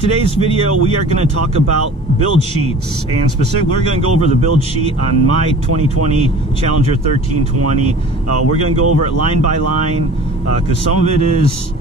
today's video, we are going to talk about build sheets, and specifically, we're going to go over the build sheet on my 2020 Challenger 1320. Uh, we're going to go over it line by line because uh, some of it is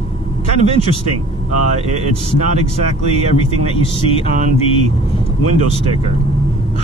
kind of interesting. Uh, it's not exactly everything that you see on the window sticker.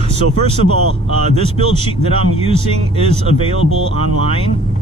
So first of all, uh, this build sheet that I'm using is available online.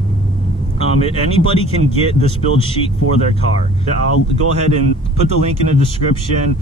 Um, it, anybody can get this build sheet for their car. I'll go ahead and put the link in the description.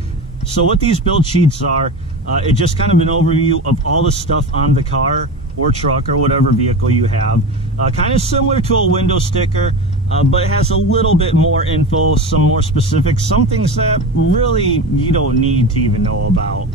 So what these build sheets are, uh, it's just kind of an overview of all the stuff on the car or truck or whatever vehicle you have. Uh, kind of similar to a window sticker, uh, but it has a little bit more info, some more specifics, some things that really you don't need to even know about.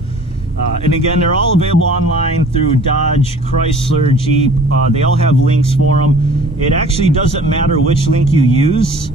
Uh, and again, they're all available online through Dodge, Chrysler, Jeep. Uh, they all have links for them. It actually doesn't matter which link you use.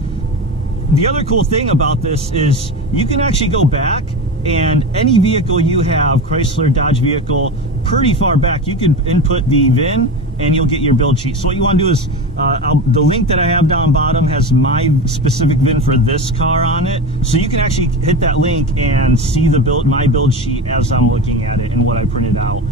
The other cool thing about this is you can actually go back and any vehicle you have, Chrysler, Dodge vehicle, pretty far back, you can input the VIN and you'll get your build sheet. So what you want to do is, uh, the link that I have down bottom has my specific VIN for this car on it. So you can actually hit that link and see the build, my build sheet as I'm looking at it and what I printed out.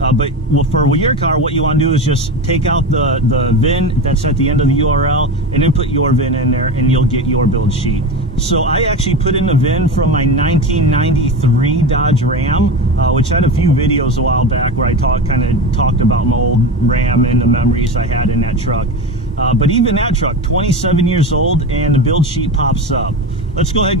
Uh, but well, for your car, what you want to do is just take out the, the VIN that's at the end of the URL and input your VIN in there and you'll get your build sheet. So I actually put in a VIN from my 1993 Dodge Ram, uh, which had a few videos a while back where I talk, kind of talked about my old Ram and the memories I had in that truck. Uh, but even that truck, 27 years old, and the build sheet pops up. Let's go ahead and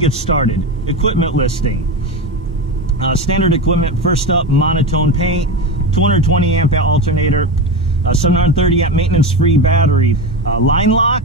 get started. Equipment listing. Uh, standard equipment, first up, monotone paint, 220 amp alternator, uh, 730 amp maintenance free battery. Uh, line lock,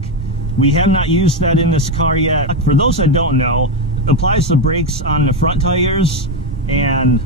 we have not used that in this car yet. For those that don't know, applies the brakes on the front tires and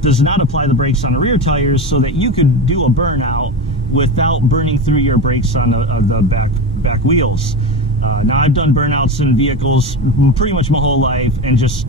does not apply the brakes on the rear tires so that you could do a burnout without burning through your brakes on the, uh, the back back wheels. Uh, now I've done burnouts in vehicles pretty much my whole life and just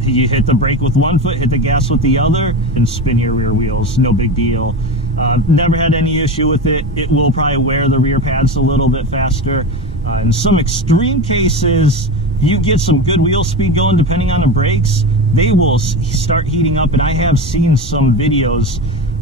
you hit the brake with one foot, hit the gas with the other, and spin your rear wheels. No big deal. Uh, never had any issue with it. It will probably wear the rear pads a little bit faster. Uh, in some extreme cases, you get some good wheel speed going depending on the brakes, they will start heating up. And I have seen some videos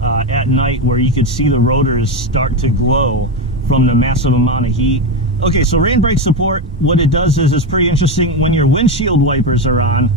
uh, at night where you could see the rotors start to glow from the massive amount of heat. Okay, so rain brake support, what it does is it's pretty interesting. When your windshield wipers are on,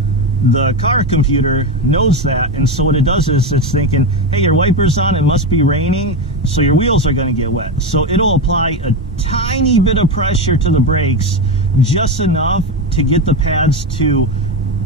the car computer knows that and so what it does is it's thinking hey your wipers on it must be raining so your wheels are going to get wet. So it'll apply a tiny bit of pressure to the brakes just enough to get the pads to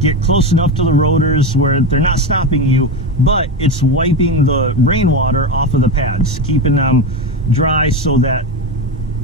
get close enough to the rotors where they're not stopping you but it's wiping the rainwater off of the pads keeping them dry so that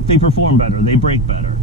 they perform better they brake better.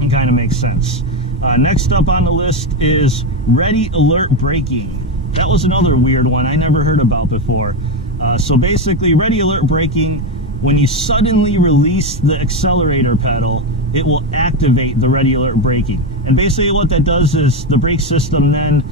It kind of makes sense. Uh, next up on the list is ready alert braking. That was another weird one I never heard about before. Uh, so basically, ready alert braking, when you suddenly release the accelerator pedal, it will activate the ready alert braking. And basically what that does is the brake system then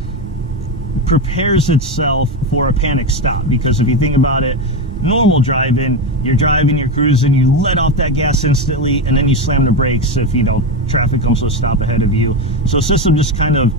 prepares itself for a panic stop. Because if you think about it, normal driving, you're driving, you're cruising, you let off that gas instantly, and then you slam the brakes if, you know, traffic comes to a stop ahead of you. So the system just kind of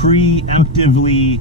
preemptively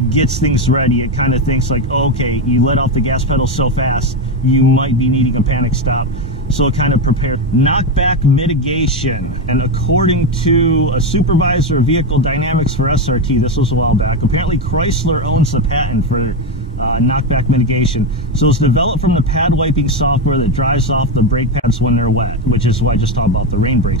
gets things ready. It kind of thinks like, oh, okay, you let off the gas pedal so fast, you might be needing a panic stop. So it kind of prepared knockback mitigation. And according to a supervisor of vehicle dynamics for SRT, this was a while back, apparently Chrysler owns the patent for uh, knockback mitigation. So it's developed from the pad wiping software that dries off the brake pads when they're wet, which is why I just talked about the rain brake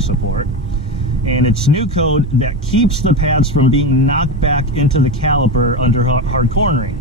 support and it's new code that keeps the pads from being knocked back into the caliper under hard cornering.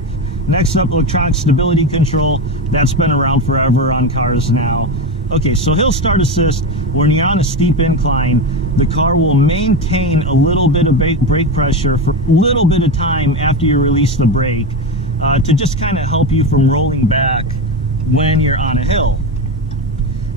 Next up, electronic stability control. That's been around forever on cars now. Okay, so hill start assist, when you're on a steep incline, the car will maintain a little bit of brake pressure for a little bit of time after you release the brake uh, to just kind of help you from rolling back when you're on a hill.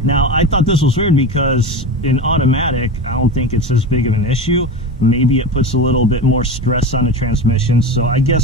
Now, I thought this was weird because in automatic, I don't think it's as big of an issue. Maybe it puts a little bit more stress on the transmission. So I guess,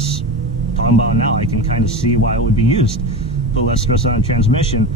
talking about now, I can kind of see why it would be used. Put less stress on the transmission.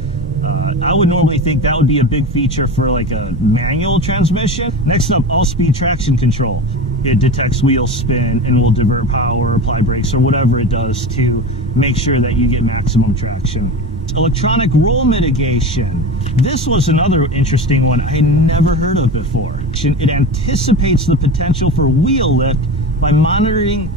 Uh, I would normally think that would be a big feature for like a manual transmission. Next up, all-speed traction control. it detects wheel spin and will divert power, apply brakes, or whatever it does to make sure that you get maximum traction. Electronic roll mitigation. This was another interesting one I never heard of before. It anticipates the potential for wheel lift by monitoring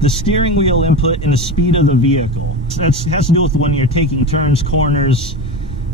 the steering wheel input and the speed of the vehicle. That has to do with when you're taking turns, corners,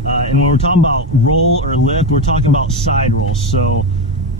uh, and when we're talking about roll or lift, we're talking about side rolls. So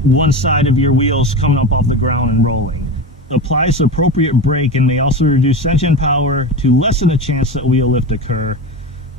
one side of your wheels coming up off the ground and rolling. Applies appropriate brake and may also reduce engine power to lessen the chance that wheel lift occur.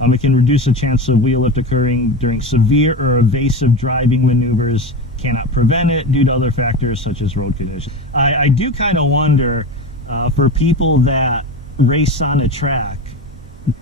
Um, it can reduce the chance of wheel lift occurring during severe or evasive driving maneuvers. Cannot prevent it due to other factors such as road conditions. I, I do kind of wonder uh, for people that race on a track,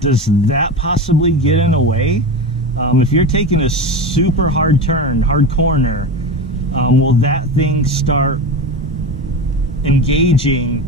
does that possibly get in a way? Um, if you're taking a super hard turn, hard corner, um, will that thing start engaging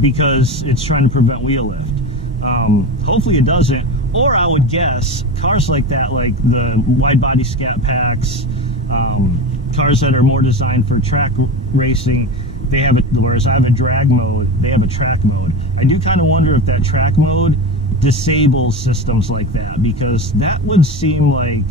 because it's trying to prevent wheel lift? Um, hopefully it doesn't. Or I would guess cars like that, like the wide body scat packs, um, cars that are more designed for track racing, they have it, whereas I have a drag mode, they have a track mode. I do kind of wonder if that track mode disables systems like that because that would seem like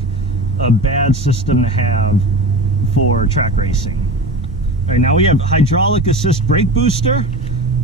a bad system to have for track racing. All right, now we have hydraulic assist brake booster.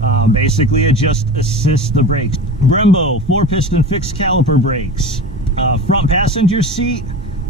Uh, basically, it just assists the brakes. Brembo four piston fixed caliper brakes. Uh, front passenger seat,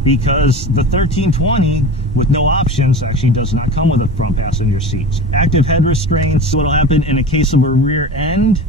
because the 1320 with no options actually does not come with a front passenger seat. Active head restraints, what will happen in a case of a rear end,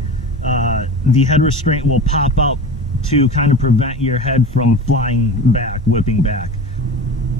uh, the head restraint will pop up to kind of prevent your head from flying back, whipping back.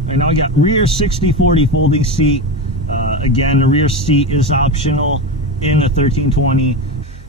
And now we got rear 60-40 folding seat. Uh, again, the rear seat is optional in the 1320.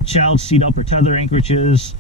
Child seat upper tether anchorages,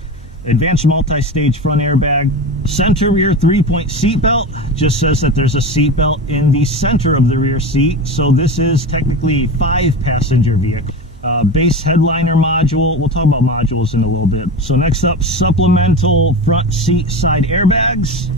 advanced multi-stage front airbag, center rear three-point seat belt. Just says that there's a seat belt in the center of the rear seat, so this is technically a five-passenger vehicle. Uh, base headliner module. We'll talk about modules in a little bit. So next up, supplemental front seat side airbags,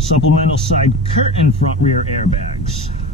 supplemental side curtain front rear airbags.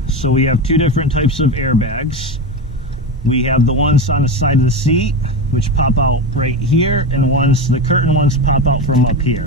So we have two different types of airbags. We have the ones on the side of the seat, which pop out right here, and ones, the curtain ones pop out from up here.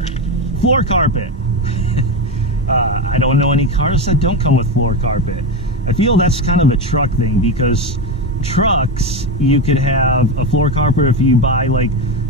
Floor carpet. uh, I don't know any cars that don't come with floor carpet. I feel that's kind of a truck thing because trucks, you could have a floor carpet if you buy like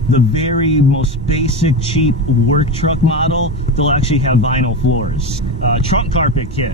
the very most basic cheap work truck model, they'll actually have vinyl floors. Uh, trunk carpet kit.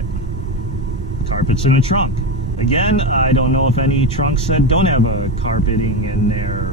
Carpets in a trunk. Again, I don't know if any trunks that don't have a carpeting in there.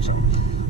Sorry.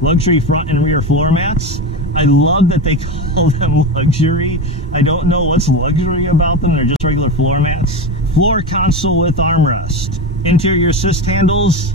Luxury front and rear floor mats. I love that they call them luxury. I don't know what's luxury about them. They're just regular floor mats. Floor console with armrest. Interior assist handles.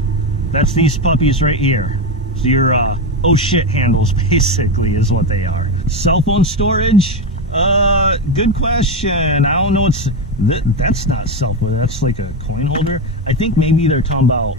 That's these puppies right here. So your uh, oh shit handles basically is what they are. Cell phone storage. Uh, good question. I don't know what's that, that's not cell phone. That's like a coin holder. I think maybe they're talking about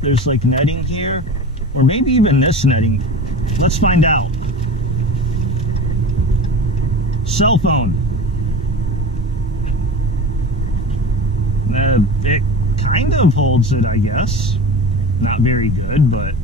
there's like netting here, or maybe even this netting. Let's find out. Cell phone. Uh, it kind of holds it, I guess. Not very good, but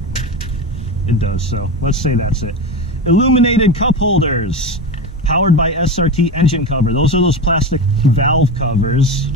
it does. So let's say that's it. Illuminated cup holders powered by SRT engine cover. Those are those plastic valve covers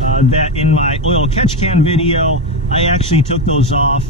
uh, that in my oil catch can video, I actually took those off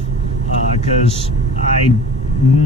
because uh, I,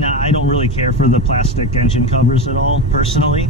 I don't really care for the plastic engine covers at all, personally.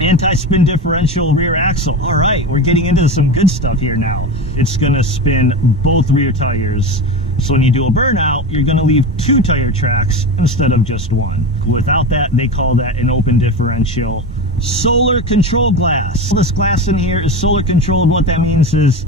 Anti-spin differential rear axle. All right, we're getting into some good stuff here now. It's gonna spin both rear tires. So when you do a burnout, you're gonna leave two tire tracks instead of just one. Without that, they call that an open differential. Solar control glass. This glass in here is solar controlled. What that means is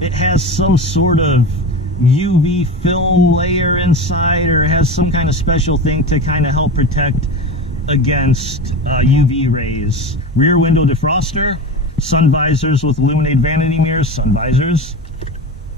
it has some sort of UV film layer inside or has some kind of special thing to kind of help protect against uh, UV rays. Rear window defroster, sun visors with illuminated vanity mirrors, sun visors,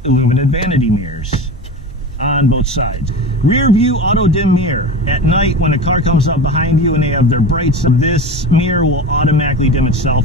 illuminated vanity mirrors on both sides. Rear view auto dim mirror. At night when a car comes up behind you and they have their brights, this mirror will automatically dim itself.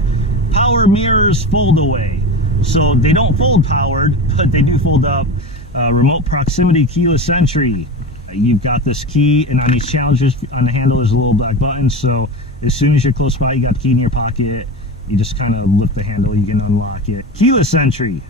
Power mirrors fold away. So they don't fold powered, but they do fold up. Uh, remote proximity keyless entry. You've got this key, and on these challengers, on the handle, there's a little black button. So as soon as you're close by, you got the key in your pocket. You just kind of lift the handle, you can unlock it. Keyless entry.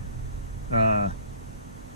Uh,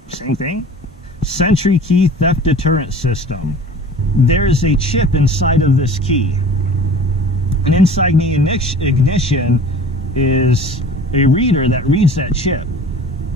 same thing. Sentry key theft deterrent system. There is a chip inside of this key. And inside the ignition is a reader that reads that chip.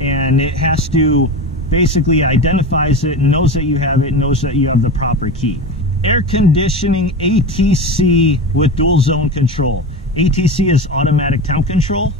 And it has to basically identifies it, and knows that you have it, knows that you have the proper key. Air conditioning ATC with dual zone control. ATC is automatic temp control.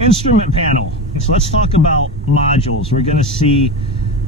Instrument panel. So let's talk about modules. We're going to see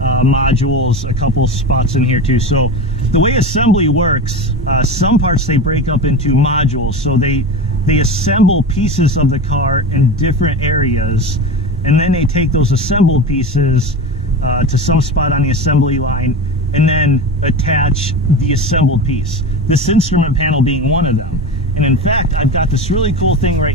uh, modules, a couple spots in here too. So the way assembly works, uh, some parts they break up into modules. So they, they assemble pieces of the car in different areas and then they take those assembled pieces uh, to some spot on the assembly line and then attach the assembled piece. This instrument panel being one of them. And in fact, I've got this really cool thing right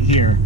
here.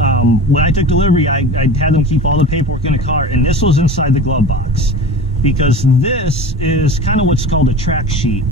Um, when I took delivery, I, I had them keep all the paperwork in the car, and this was inside the glove box. Because this is kind of what's called a track sheet.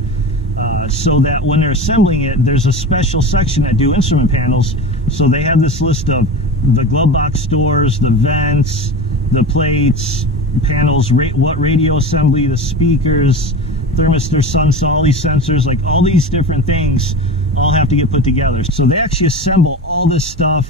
Uh, so that when they're assembling it, there's a special section that do instrument panels. So they have this list of the glove box doors, the vents, the plates, panels, ra what radio assembly, the speakers, thermistor, sensor, all sensors, like all these different things all have to get put together. So they actually assemble all this stuff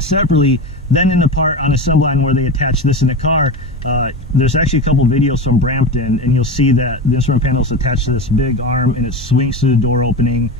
separately, then in the part on assembly line where they attach this in the car, uh, there's actually a couple videos from Brampton and you'll see that the instrument panel is attached to this big arm and it swings to the door opening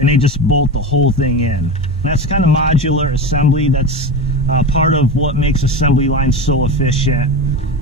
and they just bolt the whole thing in. That's kind of modular assembly. That's uh, part of what makes assembly lines so efficient.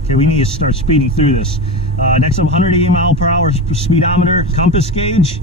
Okay, we need to start speeding through this. Uh, next up, 180 mile per hour speedometer, compass gauge.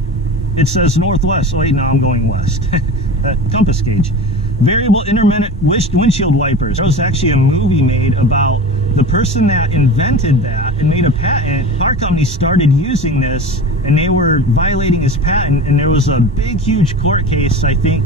It says northwest. Oh, wait, no, I'm going west. uh, compass gauge. Variable intermittent windshield wipers. There was actually a movie made about the person that invented that and made a patent. Car company started using this and they were violating his patent and there was a big, huge court case, I think,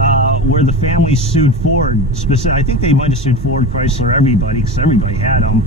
uh, where the family sued Ford. Specific, I think they might have sued Ford, Chrysler, everybody, because everybody had them.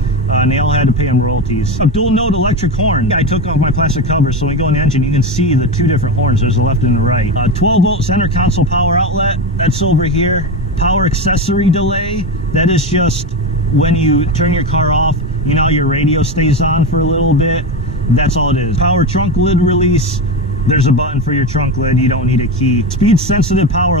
Uh, all had to pay him royalties. A dual note electric horn. I took off my plastic cover, so when you go in the engine, you can see the two different horns. There's the left and the right. A 12 volt center console power outlet. That's over here. Power accessory delay. That is just when you turn your car off, you know, your radio stays on for a little bit. That's all it is. Power trunk lid release there's a button for your trunk lid. You don't need a key. Speed sensitive power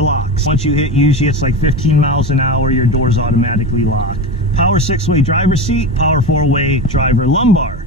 locks. Once you hit, usually it's like 15 miles an hour, your doors automatically lock. Power six-way driver seat, power four-way driver lumbar.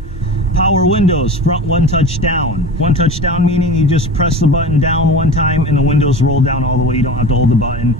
Power windows, front one touch down. One touch down meaning you just press the button down one time and the windows roll down all the way. You don't have to hold the button.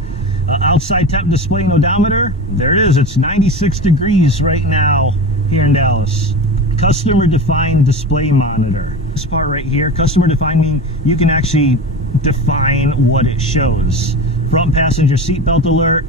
Uh, outside temp display and odometer, there it is. It's 96 degrees right now here in Dallas. Customer defined display monitor this part right here, customer defined meaning you can actually define what it shows. Front passenger seatbelt alert.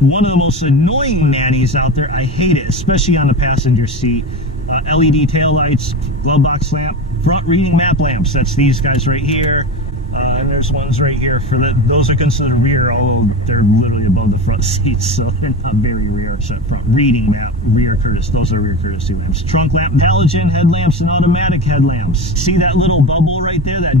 One of the most annoying nannies out there. I hate it, especially on the passenger seat. Uh, LED taillights, glove box lamp, front reading map lamps. That's these guys right here. Uh, and there's ones right here for that. Those are considered rear, although they're literally above the front seats, so they're not very rear except front. Reading map, rear courtesy. Those are rear courtesy lamps. Trunk lamp, halogen headlamps, and automatic headlamps. See that little bubble right there, that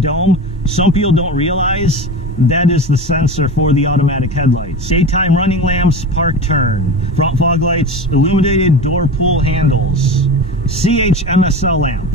dome? Some people don't realize that is the sensor for the automatic headlights. Daytime running lamps, park turn. Front fog lights, illuminated door pull handles. CHMSL lamp.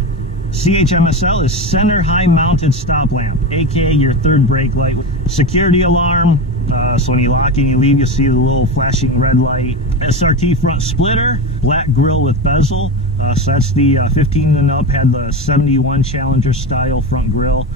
CHMSL is center high mounted stop lamp, aka your third brake light. Security alarm, uh, so when you lock and you leave, you'll see the little flashing red light. SRT front splitter, black grille with bezel. Uh, so that's the uh, 15 and up, had the 71 Challenger style front grill.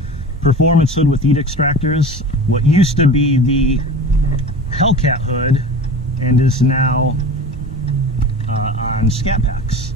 Performance hood with heat extractors. What used to be the Hellcat hood and is now uh, on Scat Packs.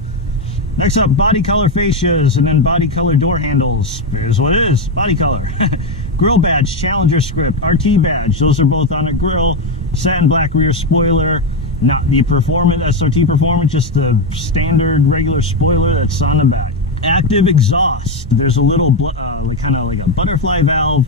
Next up, body color fascias and then body color door handles. Here's what it is, body color. grill badge, Challenger script, RT badge. Those are both on a grill. Satin black rear spoiler. Not the performance, SRT performance, just the standard regular spoiler that's on the back. Active exhaust. There's a little, uh, like kind of like a butterfly valve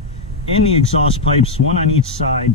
in the exhaust pipes, one on each side.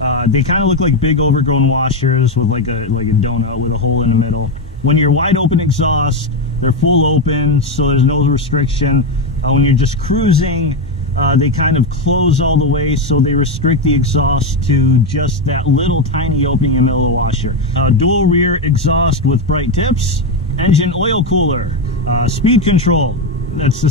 Uh, they kind of look like big overgrown washers with like a like a donut with a hole in the middle. when you're wide open exhaust, they're full open, so there's no restriction. Uh, when you're just cruising, uh, they kind of close all the way, so they restrict the exhaust to just that little tiny opening in the middle of the washer. Dual rear exhaust with bright tips, engine oil cooler, uh, speed control. That's the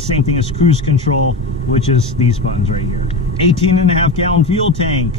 same thing as cruise control, which is these buttons right here. 18 and a half gallon fuel tank.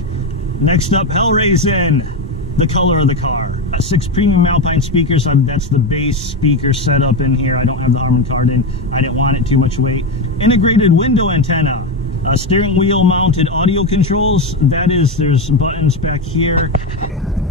Next up, Hellraisin, the color of the car. Uh, six premium Alpine speakers. That's the base speaker setup in here. I don't have the Harman Kardon. I didn't want it too much weight. Integrated window antenna. Uh, steering wheel mounted audio controls. That is, there's buttons back here.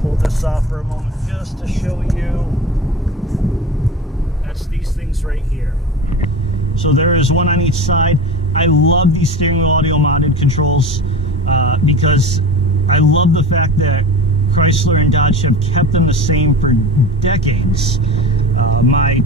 Pull this off for a moment just to show you. These things right here. So there is one on each side. I love these steering wheel audio mounted controls uh, because I love the fact that Chrysler and Dodge have kept them the same for decades. Uh, my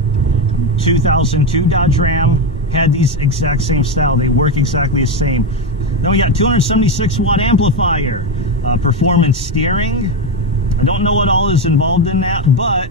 2002 Dodge Ram had these exact same style. They work exactly the same. Then we got 276 watt amplifier, uh, performance steering. I don't know what all is involved in that, but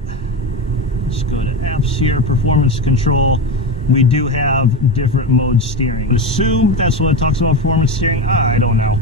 let's go to apps here, performance control. We do have different mode steering. Assume that's what it talks about performance steering. Ah, I don't know.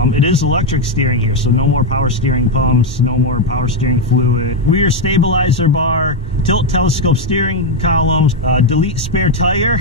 Um, it is electric steering here, so no more power steering pumps, no more power steering fluid. Rear stabilizer bar, tilt telescope steering columns, uh, delete spare tire.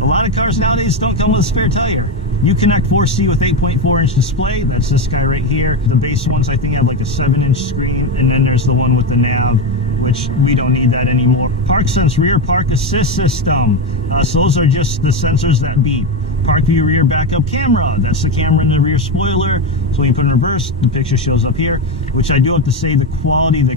A lot of cars nowadays don't come with a spare tire. Uconnect 4C with 8.4 inch display. That's this guy right here. The base ones I think have like a 7 inch screen, and then there's the one with the nav which we don't need that anymore. ParkSense rear park assist system. Uh, so those are just the sensors that beep. Park view rear backup camera. That's the camera in the rear spoiler. So when you put in reverse, the picture shows up here, which I do have to say the quality of the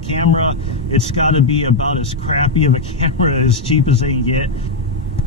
camera, it's got to be about as crappy of a camera as cheap as they can get.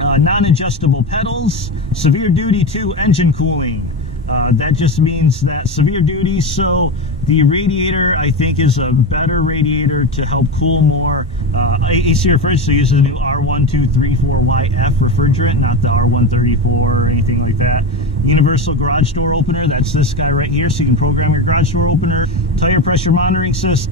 Uh, Non-adjustable pedals, severe duty 2 engine cooling. Uh, that just means that severe duty, so the radiator, I think, is a better radiator to help cool more. Uh, AC Refrigerator uses the new R1234YF refrigerant, not the R134 or anything like that. Universal garage door opener, that's this guy right here, so you can program your garage door opener. Tire pressure monitoring system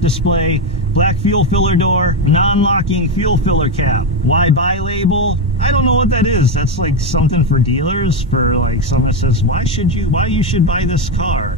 display, black fuel filler door, non-locking fuel filler cap. Why buy label? I don't know what that is. That's like something for dealers, for like someone says, why should you, why you should buy this car?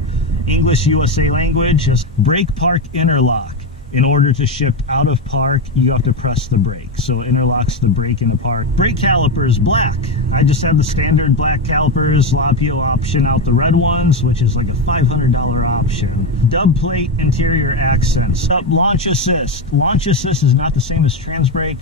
English USA language is brake park interlock. In order to shift out of park, you have to press the brake. So it interlocks the brake in the park. Brake calipers, black. I just have the standard black calipers. People option out the red ones, which is like a $500 option. Dub plate interior accents. Up launch assist. Launch assist is not the same as trans brake.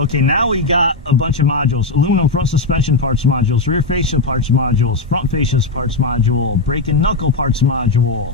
Okay, now we got a bunch of modules. Aluminum front suspension parts modules, rear fascia parts modules, front fascia parts module, brake and knuckle parts module,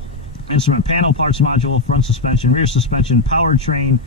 instrument panel parts module, front suspension, rear suspension, powertrain,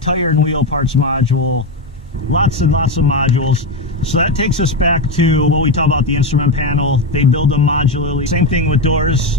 tire and wheel parts module, lots and lots of modules. So that takes us back to what we talk about the instrument panel. They build them modularly. Same thing with doors.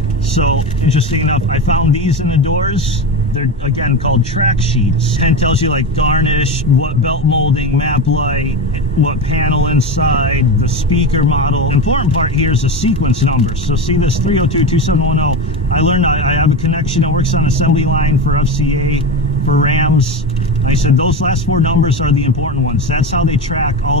So interesting enough, I found these in the doors they're again called track sheets and tells you like garnish, what belt molding, map light, what panel inside, the speaker model. Important part here is the sequence numbers. So see this 302-2710, I learned I, I have a connection that works on assembly line for FCA, for Rams. I said those last four numbers are the important ones. That's how they track all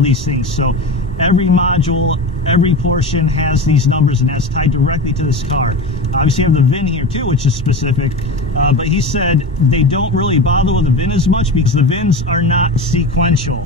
these things. So every module, every portion has these numbers and that's tied directly to this car. Obviously, I have the VIN here too, which is specific. Uh, but he said they don't really bother with the VIN as much because the VINs are not sequential.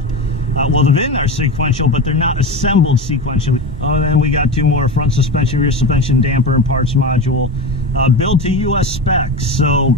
Uh, well, the VIN are sequential, but they're not assembled sequentially. Oh, and then we got two more front suspension, rear suspension, damper, and parts module. Uh, built to U.S. specs. So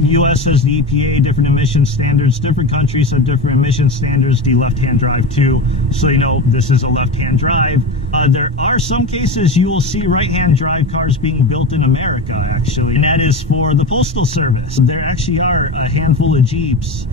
U.S. has the EPA, different emission standards. Different countries have different emission standards. The left-hand drive too, so you know this is a left-hand drive. Uh, there are some cases you will see right-hand drive cars being built in America, actually, and that is for the Postal Service. There actually are a handful of Jeeps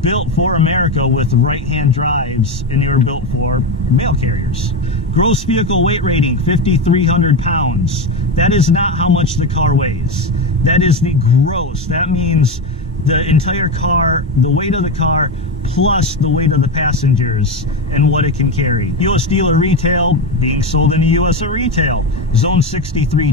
built for America with right-hand drives, and they were built for mail carriers. Gross vehicle weight rating, 5,300 pounds. That is not how much the car weighs. That is the gross. That means the entire car, the weight of the car, plus the weight of the passengers and what it can carry. U.S. dealer retail, being sold in the U.S. at retail. Zone 63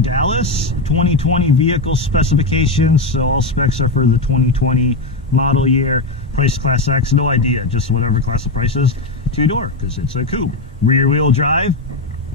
Dallas, 2020 vehicle specifications, so all specs are for the 2020 model year. price Class X, no idea, just whatever class of price is, two door, because it's a coupe. Rear wheel drive,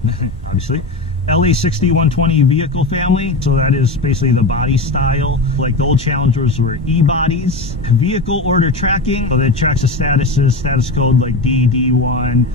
obviously. LA6120 vehicle family, so that is basically the body style. Like the old Challengers were E-bodies. Vehicle order tracking, so that tracks the statuses, status code like D, D1,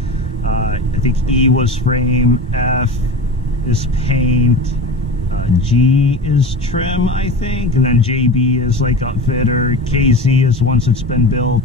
uh, I think E was frame, F is paint, uh, G is trim, I think, and then JB is like upfitter, KZ is once it's been built,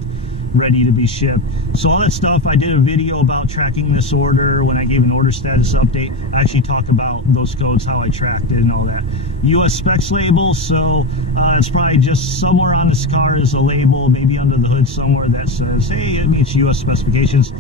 ready to be shipped. So all that stuff, I did a video about tracking this order when I gave an order status update. I actually talk about those codes, how I tracked it and all that. US specs label, so uh, it's probably just somewhere on this car is a label, maybe under the hood somewhere that says, hey, it meets US specifications.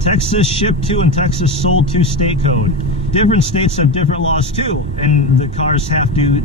Texas shipped to and Texas sold to state code. Different states have different laws too, and the cars have to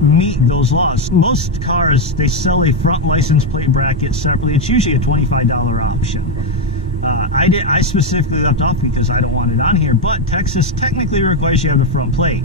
meet those laws. Most cars, they sell a front license plate bracket separately. It's usually a $25 option. Uh, I did. I specifically left off because I don't want it on here, but Texas technically requires you have a front plate.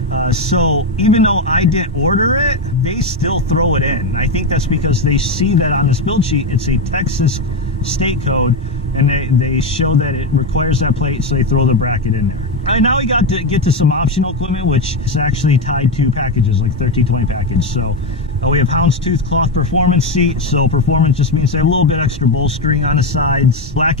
Uh, so even though I didn't order it, they still throw it in. I think that's because they see that on this build sheet, it's a Texas state code, and they, they show that it requires that plate, so they throw the bracket in there. Right, now we got to get to some optional equipment, which is actually tied to packages, like 1320 package. So uh, we have houndstooth cloth performance seat. So performance just means they have a little bit extra bolstering on the sides. Black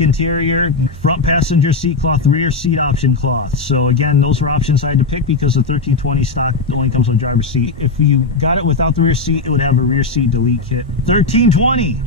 interior, front passenger seat cloth, rear seat option cloth. So again, those were options I had to pick because the 1320 stock only comes with driver's seat. If you got it without the rear seat, it would have a rear seat delete kit. 1320.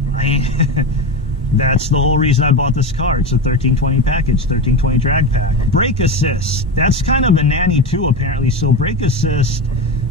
That's the whole reason I bought this car. It's a 1320 package, 1320 drag pack. Brake assist, that's kind of a nanny too apparently. So brake assist,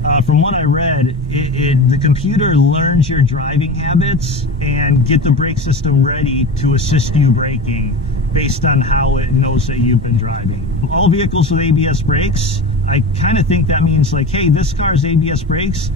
uh, from what I read, it, it, the computer learns your driving habits and get the brake system ready to assist you braking based on how it knows that you've been driving. All vehicles with ABS brakes, I kind of think that means like, hey, this car's ABS brakes,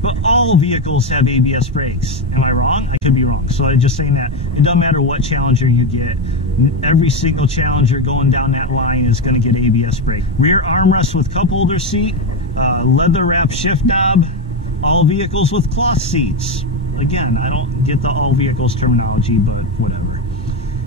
but all vehicles have ABS brakes. Am I wrong? I could be wrong. So I'm just saying that it doesn't matter what Challenger you get. Every single Challenger going down that line is going to get ABS brake. Rear armrest with cup holder seat, uh, leather wrap shift knob, all vehicles with cloth seats. Again, I don't get the all vehicles terminology, but whatever.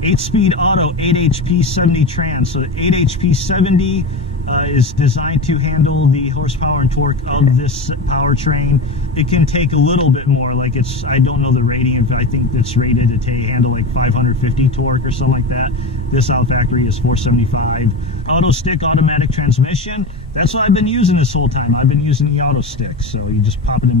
8-speed auto, 8 HP 70 trans. So the 8 HP 70 uh, is designed to handle the horsepower and torque of this powertrain. It can take a little bit more, like it's, I don't know the rating, but I think it's rated to handle like 550 torque or something like that. This out factory is 475. Auto stick automatic transmission, that's what I've been using this whole time. I've been using the auto stick, so you just pop it in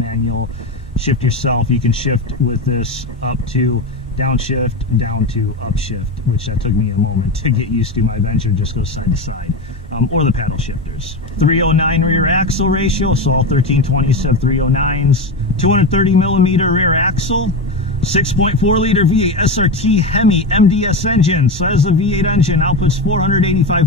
manual, shift yourself. You can shift with this up to downshift down to upshift, which that took me a moment to get used to. My Venture just goes side to side, um, or the paddle shifters. 309 rear axle ratio, so all 1320s have 309s. 230 millimeter rear axle. 6.4 liter V8 SRT Hemi MDS engine. So as the V8 engine outputs 485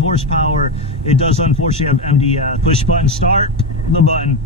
horsepower, it does unfortunately have MDS. Push button start, the button.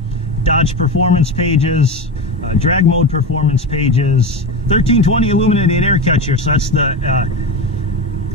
Dodge performance pages, uh, drag mode performance pages, 1320 illuminated air catcher, so that's the uh,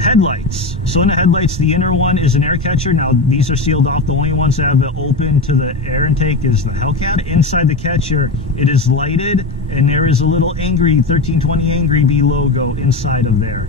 headlights. So in the headlights, the inner one is an air catcher. Now these are sealed off. The only ones that have it open to the air intake is the Hellcat. Inside the catcher, it is lighted, and there is a little angry 1320 Angry Bee logo inside of there.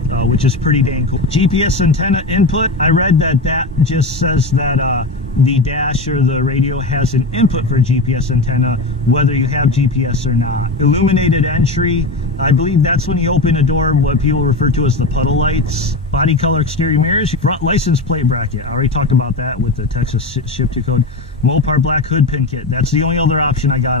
Uh, which is pretty dang cool. GPS antenna input, I read that that just says that uh, the dash or the radio has an input for GPS antenna, whether you have GPS or not. Illuminated entry, I believe that's when you open a door, what people refer to as the puddle lights. Body color exterior mirrors, front license plate bracket. I already talked about that with the Texas ship to code. Mopar black hood pin kit. That's the only other option I got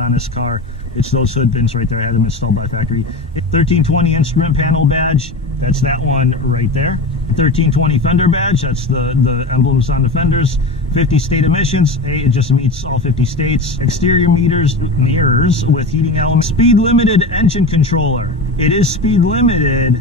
on this car. It's those hood pins right there. I had them installed by factory. 1320 instrument panel badge. That's that one right there. 1320 fender badge. That's the, the emblems on the fenders. 50 state emissions. A, it just meets all 50 states. Exterior meters, mirrors with heating elements. Speed limited engine controller. It is speed limited,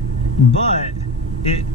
but it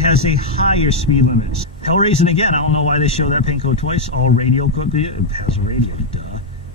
has a higher speed limit. Hellraisin again, I don't know why they show that paint code twice. All radio could be, it has a radio, duh.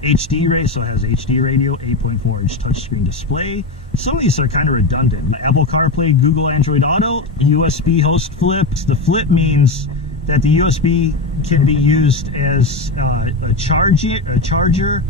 HD radio, so it has HD radio, 8.4 inch touchscreen display. Some of these are kind of redundant. Apple CarPlay, Google Android Auto, USB host flip. The flip means that the USB can be used as uh, a, charge, a charger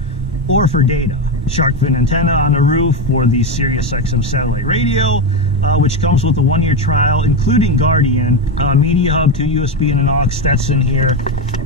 or for data. Shark fin antenna on the roof for the Sirius XM satellite radio, uh, which comes with a one-year trial, including Guardian, uh, media hub, two USB and an aux, that's in here.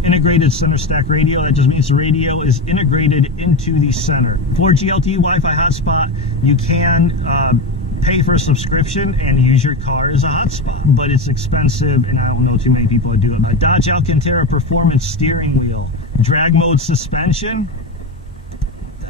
Integrated center stack radio, that just means the radio is integrated into the center. 4G LTE Wi-Fi hotspot, you can uh, pay for a subscription and use your car as a hotspot. But it's expensive, and I don't know too many people that do it. My Dodge Alcantara Performance steering wheel, drag mode suspension.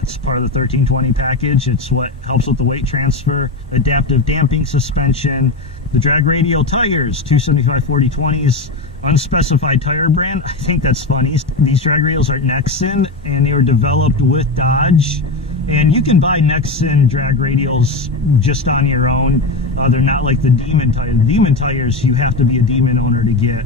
That's part of the 1320 package. It's what helps with the weight transfer, adaptive damping suspension, the drag radial tires, 275 40 20s, unspecified tire brand. I think that's funny. These drag radials are Nexen, and they were developed with Dodge and you can buy Nexen drag radials just on your own. Uh, they're not like the Demon tires. Demon tires, you have to be a Demon owner to get.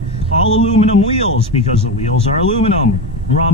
All aluminum wheels because the wheels are aluminum.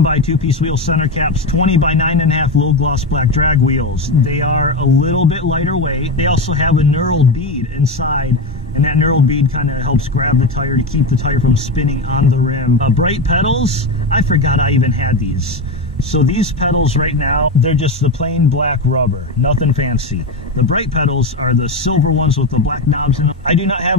By two-piece wheel center caps, 20 by 9.5 low gloss black drag wheels. They are a little bit lighter weight. They also have a knurled bead inside and that knurled bead kind of helps grab the tire to keep the tire from spinning on the rim. Uh, bright pedals, I forgot I even had these. So these pedals right now, they're just the plain black rubber, nothing fancy. The bright pedals are the silver ones with the black knobs in them. I do not have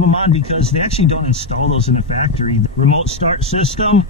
them on because they actually don't install those in the factory. The remote start system,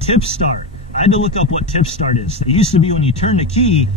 tip start. I had to look up what tip start is. It used to be when you turn the key,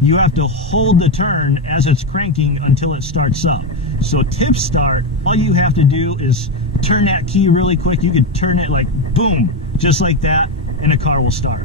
you have to hold the turn as it's cranking until it starts up. So tip start, all you have to do is turn that key really quick. You could turn it like boom, just like that, and a car will start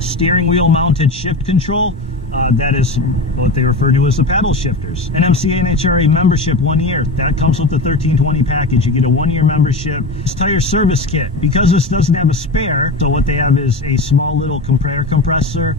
steering wheel mounted shift control. Uh, that is what they refer to as the paddle shifters. NMCA NHRA membership one year. That comes with the 1320 package. You get a one year membership. This tire service kit. Because this doesn't have a spare, so what they have is a small little air compressor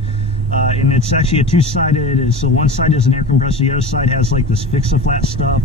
uh, and it's actually a two-sided, so one side is an air compressor, the other side has like this fix-a-flat stuff.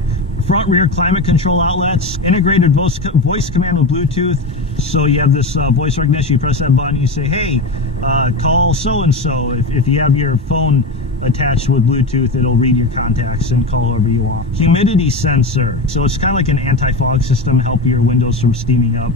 Front rear climate control outlets, integrated voice, voice command with Bluetooth. So you have this uh, voice recognition, you press that button, you say, hey, uh, call so-and-so. If, if you have your phone attached with Bluetooth, it'll read your contacts and call whoever you want. Humidity sensor. So it's kind of like an anti-fog system to help your windows from steaming up.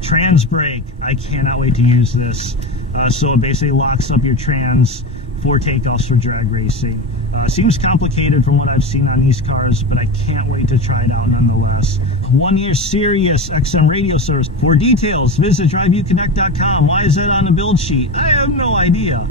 Trans brake. I cannot wait to use this. Uh, so it basically locks up your trans for takeoffs for drag racing. Uh, seems complicated from what I've seen on these cars, but I can't wait to try it out nonetheless. One year Sirius XM radio service. For details, visit driveuconnect.com. Why is that on the build sheet? I have no idea.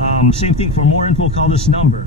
Um, same thing for more info, call this number.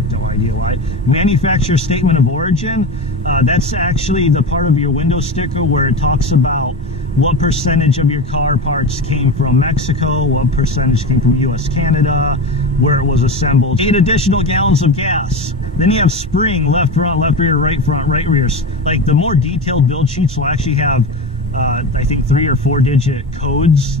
No idea why. Manufacturer statement of origin. Uh, that's actually the part of your window sticker where it talks about what percentage of your car parts came from Mexico, what percentage came from US, Canada, where it was assembled. Eight additional gallons of gas. Then you have spring, left front, left rear, right front, right rear. Like the more detailed build sheets will actually have uh, I think three or four digit codes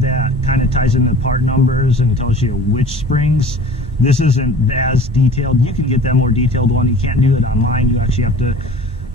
that kind of ties into the part numbers and tells you which springs. This isn't as detailed. You can get that more detailed one. You can't do it online. You actually have to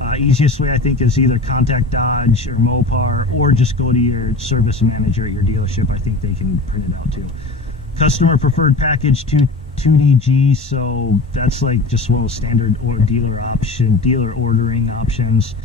uh, easiest way I think is either contact Dodge or Mopar or just go to your service manager at your dealership. I think they can print it out too. Customer preferred package 2 2DG, so that's like just one of standard or dealer option, dealer ordering options.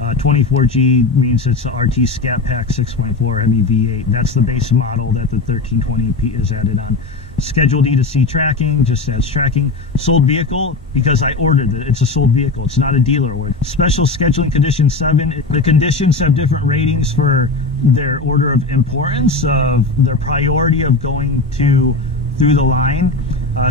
Uh, 24G means it's the RT Scat Pack 6.4 Hemi V8. That's the base model that the 1320p is added on. Scheduled E2C tracking, just as tracking. Sold vehicle, because I ordered it. It's a sold vehicle. It's not a dealer order. Special scheduling condition 7. The conditions have different ratings for their order of importance, of their priority of going to through the line. Uh,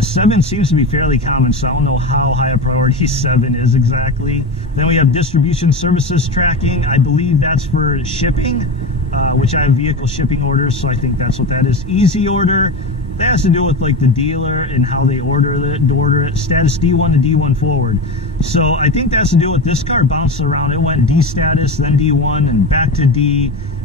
7 seems to be fairly common, so I don't know how high a priority 7 is exactly. Then we have distribution services tracking. I believe that's for shipping, uh, which I have vehicle shipping orders, so I think that's what that is. Easy order, that has to do with like the dealer and how they order it, order it. Status D1 to D1 forward. So I think that has to do with this car bounced around. It went D status, then D1, and back to D.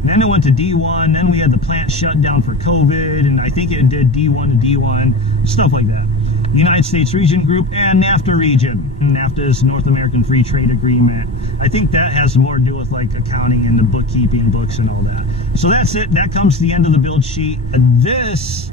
Then it went to D1. Then we had the plant shut down for COVID, and I think it did D1 to D1, stuff like that. United States Region Group and NAFTA region. NAFTA is North American Free Trade Agreement. I think that has more to do with like accounting and the bookkeeping books and all that. So that's it. That comes to the end of the build sheet. This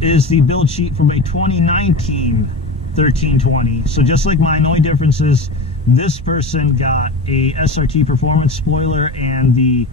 is the build sheet from a 2019 1320. So just like mine, only difference is this person got a SRT performance spoiler and the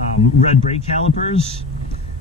um, red brake calipers.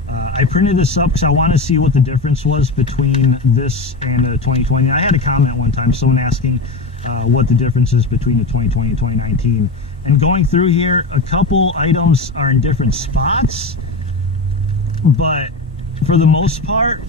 Uh, I printed this up because I want to see what the difference was between this and the 2020. I had a comment one time, someone asking uh, what the difference is between the 2020 and 2019. And going through here, a couple items are in different spots, but for the most part,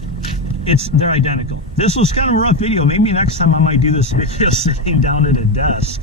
it's they're identical. This was kind of a rough video. Maybe next time I might do this video sitting down at a desk.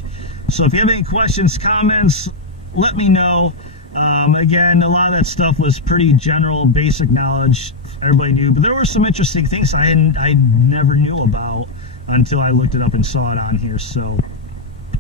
So if you have any questions, comments, let me know. Um, again, a lot of that stuff was pretty general, basic knowledge. Everybody knew, but there were some interesting things I I never knew about until I looked it up and saw it on here. So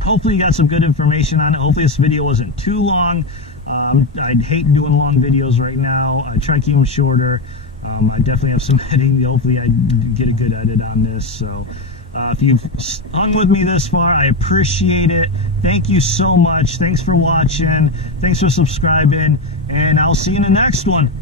hopefully you got some good information on it. Hopefully this video wasn't too long. Um, I hate doing long videos right now. I try to keep them shorter. Um, I definitely have some editing. Hopefully I get a good edit on this. So. Uh, if you've hung with me this far, I appreciate it. Thank you so much. Thanks for watching. Thanks for subscribing. And I'll see you in the next one.